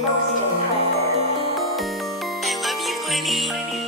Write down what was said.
Most impressive. I love you, Gwenny.